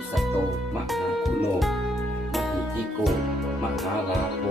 ริสโตมหาคุโนมหิทิโกมหาลาโภ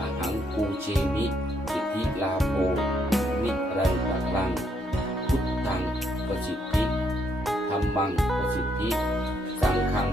อหังกูเชมิจิติลาโปนิรันตะรัง พุทธังประสิทธิธรรมังประสิทธิ สังฆัง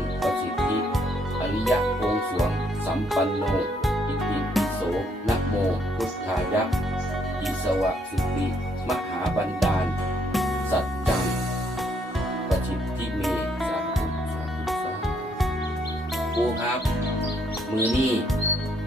นี้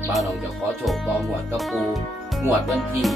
บ้านเราจะขอโชคตองหวดกับปูงวดวันที่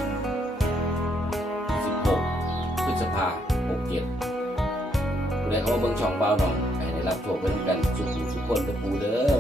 16 พฤษภาคม67ผู้ใดเขามาเบิ่งช่องบ้านหนองให้ได้รับโชคเป็นกันสุขสุขคนกับปูเด้อ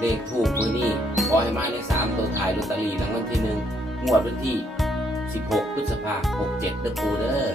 เลขถูกมือนี่ขอให้มาในสามตัวถ่ายลอตเตอรี่รางวัลที่หนึ่งงวดวันที่ 16 พฤษภาคม67เด้อปูเด้อ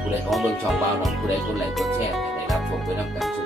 ผู้ใดของเบิ่งช่องบ่าวน้องผู้ใดคนไหลค์กดแชร์ให้ได้รับชมไปนำกัน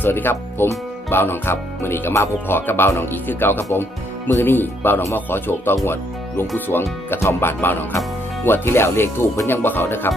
สวัสดีครับ ผมบ่าวหนองครับมือนี้ก็มาพบพอกับบ่าวหนองอีกคือเก่าครับผมมือนี้บ่าวหนองมาขอโชคต่องวดหลวงปู่สวงกระทอมบานบ่าวหนองครับงวดที่แล้วเลขถูกเพิ่นยังบ่เขานะครับ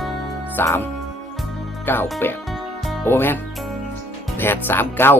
สามเก้าแปดโอ้แม่นแปดสามเก้า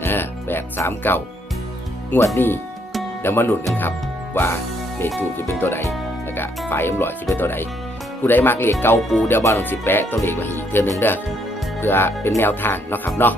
เออแปดสามเก้างวดนี้เดี๋ยวมาหลุ้นกันครับ ว่าเลขถูกจะเป็นตัวใดแล้วก็ฝ่ายอำลอยจะเป็นตัวใดผู้ใดมักเลขเก่าปูเดี๋ยวบ่าวหนองสิแปะตัวเลขมาอีกเทื่อหนึงเด้อเพื่อเป็นแนวทางเนาะครับเนาะ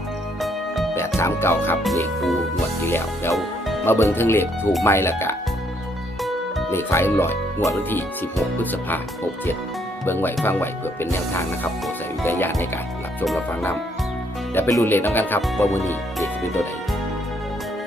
สามเก่าครับเลขปูงวดที่แล้วเดี๋ยวมาเบิ่งถึงเลขถูกไมแล้วกะเลขไฟลอยงวดวันที่ 16 พฤษภาคม67 เบิ่งไหวฟังไหวเพื่อเป็นแนวทางนะครับโปรดใส่วิจารณญาณในการรับชมรับฟังนำเดี๋ยวไปลุ้นเลขน้ำกันครับว่าวันนี้เลขเป็นตัวไหน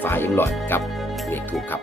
ฝายังลอยกับเลขถูกครับ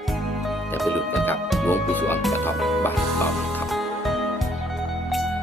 เดี๋ยวไปลุ้นกันครับหลวงปู่สวงกระทอมบาทเบาครับ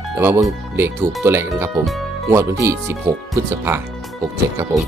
เดี๋ยวมาเบิ่งเลขถูกตัวแรกกันครับผมงวดวันที่ 16 พฤษภาคม67 ครับผม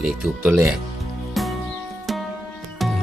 เลขถูกตัวแรก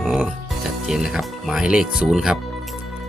อ๋อชัดเจนนะครับ หมายเลขศูนย์ครับ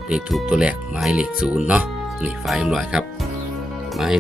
เลขถูกตัวแรกหมายเลขศูนย์เนาะนี่ไฟเอ็มรอยครับหมาย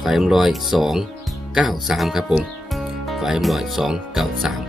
ไฟเอ็มรอยสองเก้าสามครับผมไฟเอ็มรอยสองเก้าสาม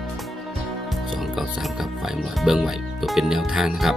สองเก้าสามครับไฟเอ็มรอยเบื้องไหวเพื่อเป็นแนวทางนะครับ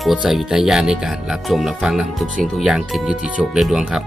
โปรดใส่วิจารณญาณในการรับชมรับฟังนำทุกสิ่งทุกอย่างขึ้นอยู่ที่โชคและดวงครับ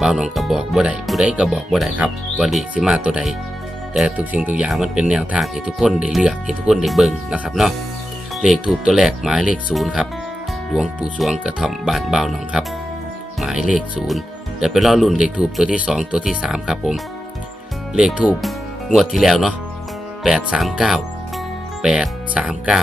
บ่าวหนองกระบอกบ่ได้ผู้ใดกระบอกบ่ได้ครับว่าเลขสิมาตัวใด แต่ทุกสิ่งทุกอย่างมันเป็นแนวทางให้ทุกคนได้เลือกให้ทุกคนได้เบิ่งนะครับเนาะเลขถูกตัวแรกหมายเลขศูนย์ครับหลวงปู่สวงกระท่อมบานบ่าหนองครับ หมายเลขศูนย์เดี๋ยวไปล่อรุ่นเลขถูกตัวที่สองตัวที่สามครับผม เลขถูกงวดที่แล้วเนาะแปดสามเก้าแปดสามเก้า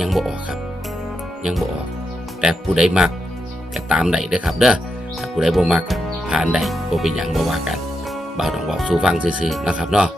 ยังบ่ออกครับ ยังบ่ออก แต่ผู้ใดมักก็ตามใดเด้อครับเด้อถ้าผู้ใดบ่มักผ่านใดบ่เป็นหยังบ่ว่ากันเบาหนองบอกสู่ฟังซื่อๆนะครับเนาะ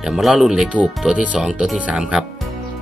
เดี๋ยวมาล่อรุ่นเลขถูกตัวที่ 2 ตัวที่ 3 ครับ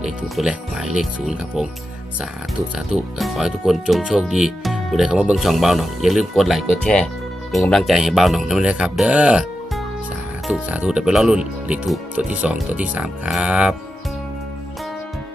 เลขถูกตัวแรกหมายเลขศูนย์ครับผม สาธุสาธุขอให้ทุกคนจงโชคดีผู้ใดเข้ามาเบิ่งช่องเบาหน่องอย่าลืมกดไลค์กดแชร์เป็นกำลังใจให้เบาหน่องนั่นเลยครับ เด้อสาธุสาธุเดี๋ยวไปล่อรุ่นเลขถูกตัวที่ 2 ตัวที่ 3 ครับ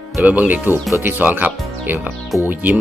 เดี๋ยวไปเบิ่งเลขถูกตัวที่ 2 ครับเกี่ยวกับปูยิ้ม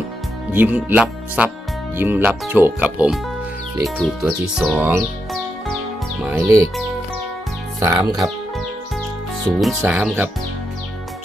ยิ้มรับทรัพย์ ยิ้มรับโชคครับผมเลขถูกตัวที่ 2 หมายเลข 3 ครับ ศูนย์สามครับ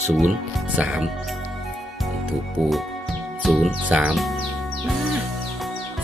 ศูนย์สามถูกปูศูนย์สาม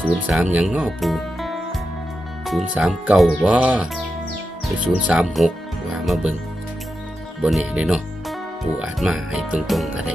ศูนย์สามยังนอปูศูนย์สามเก่าว่าไปศูนย์สามหกว่ามาเบิ่งบนเนี่ยเลยเนาะปูอาจมาให้ตรงๆก็ได้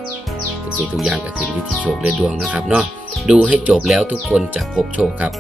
ทุกสิ่งทุกอย่างก็ขึ้นอยู่ที่โชคและดวงนะครับเนาะดูให้จบแล้วทุกคนจะพบโชคครับ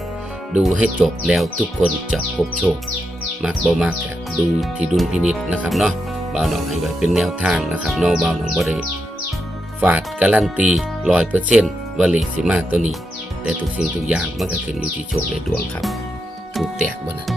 ดูให้จบแล้วทุกคนจะพบโชคมักบ่มักอะดูที่ดุลพินิษนะครับเนาะ บ่าวหนองให้ไว้เป็นแนวทางนะครับนอกบ่าวหนองบ่ได้ฝาดการันตีร้อยเปอร์เซ็นต์ว่าเลขสิมาตัวนี้ แต่ทุกสิ่งทุกอย่างมันก็ขึ้นอยู่ที่โชคและดวงครับ ถูกแตกบ่นะ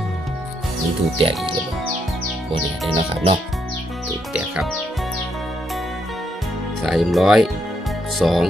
มันถูกแตกอีกแล้วบ่เนี่ยได้นะครับเนาะถูกแตกครับสายเอ็มร้อยสอง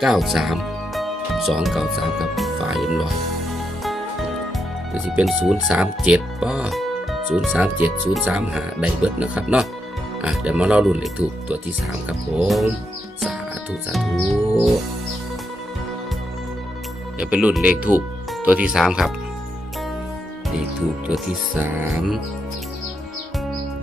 เก้าสามสองเก้าสามครับฝ่ายเอ็มร้อยก็สิเป็นศูนย์สามเจ็ดป้อ ศูนย์สามเจ็ดศูนย์สามหาได้เบิดนะครับเนาะอะเดี๋ยวมารอรุ่นเลขถูกตัวที่สามครับผม สาธุสาธุเดี๋ยวเป็นรุ่นเลขถูกตัวที่สามครับ เลขถูกตัวที่สาม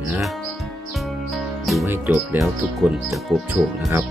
นะดูให้จบแล้วทุกคนจะพบโชคนะครับ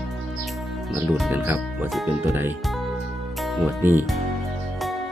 มาลุ้นกันครับ ว่าจะเป็นตัวใดงวดนี้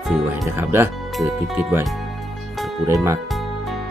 ซื้อไว้นะครับเด้อคือติดติดๆไว้ผู้ใดมัก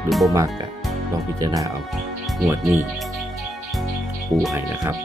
หรือบ่มักก็ลองพิจารณาเอางวดนี้ปูให้นะครับ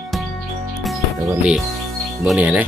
แล้วก็เลขบ่เนี่ยนะ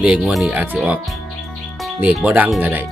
เลขงวดนี้อาจจะออกเลขบ่ดังก็ได้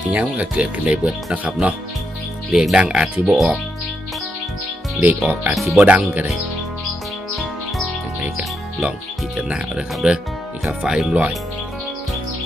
ที่ยังมันก็เกิดขึ้นได้เบิดนะครับเนาะเลขดังอาจสิบ่ออกเลขออกอาจสิบ่ดังก็ได้ยังไงก็ลองพิจารณาเอาเลยครับเด้อนี่ครับไฟเอ็มร้อย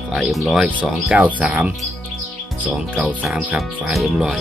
ไฟเอ็มร้อยสองเก้าสามสองเก้าสามครับไฟเอ็มร้อย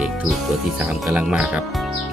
เลขถูกตัวที่สามกำลังมาครับ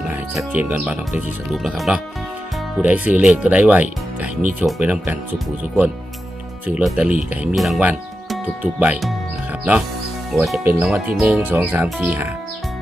นาชัดเจนกันบ้านออกเป็นสีสรุปนะครับเนาะผู้ใดซื้อเลขตัวใดไว้ก็ให้มีโชคไปน้ำกันสุขผู้สุขคนซื้อลอตเตอรี่ก็ให้มีรางวัลทุกๆใบนะครับเนาะบ่ว่าจะเป็นรางวัลที่หนึ่งสองสามสี่ห้า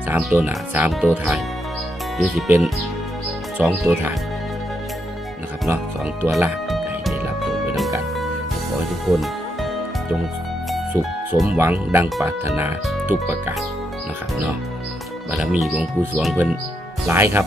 สามตัวหนาสามตัวท้ายหรือสิเป็นสองตัวท้ายนะครับเนาะสองตัวล่างก็ให้ได้รับตัวไปด้วยกันขอให้ทุกคนจงสุขสมหวังดังปรารถนาทุกประการนะครับเนาะ บารมีหลวงปู่สวงเพิ่นหลายครับ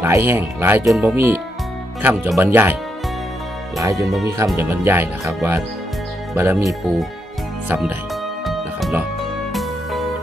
หลายแห้งหลายจนบ่มีคำจะบรรยาย หลายจนบ่มีคำจะบรรยายนะครับ ว่าบารมีปูซ้ำใดนะครับเนาะ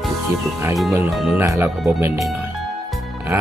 ลูกชีพลูกหาอยู่เมืองหนองเมืองนาเราก็บ่แม่นหน่อยๆอะ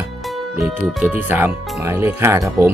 เลขถูกตัวที่สามหมายเลขห้าครับผม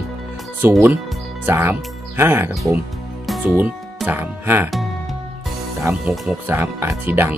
ศูนย์สามห้าครับผมศูนย์สามห้าสามหกหกสามอาจสิดัง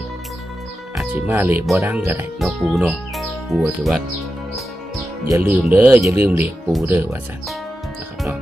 สิมาเลขบ่ดังก็ได้เนาะปูเนาะปูก็ถือว่าอย่าลืมเด้ออย่าลืมเลขปูเด้อว่าสั่นนะครับเนาะ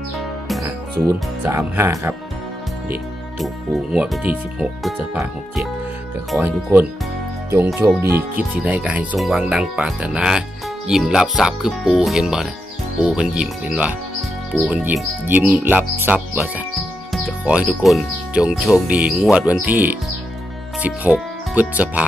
ศูนย์สามห้าครับเลขถูกปูงวดวันที่ 16พฤษภาคม67 ก็ขอให้ทุกคนจงโชคดีคิดสิได้ก็ให้สมหวังดังปรารถนายิ้มรับทรัพย์คือปูเห็นบ่นะปูเพิ่นยิ้มเห็นว่าปูเพิ่นยิ้มยิ้มรับทรัพย์ว่าซั่นก็ขอให้ทุกคนจงโชคดีงวดวันที่ 16 พฤษภา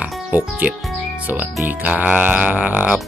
67 สวัสดีครับ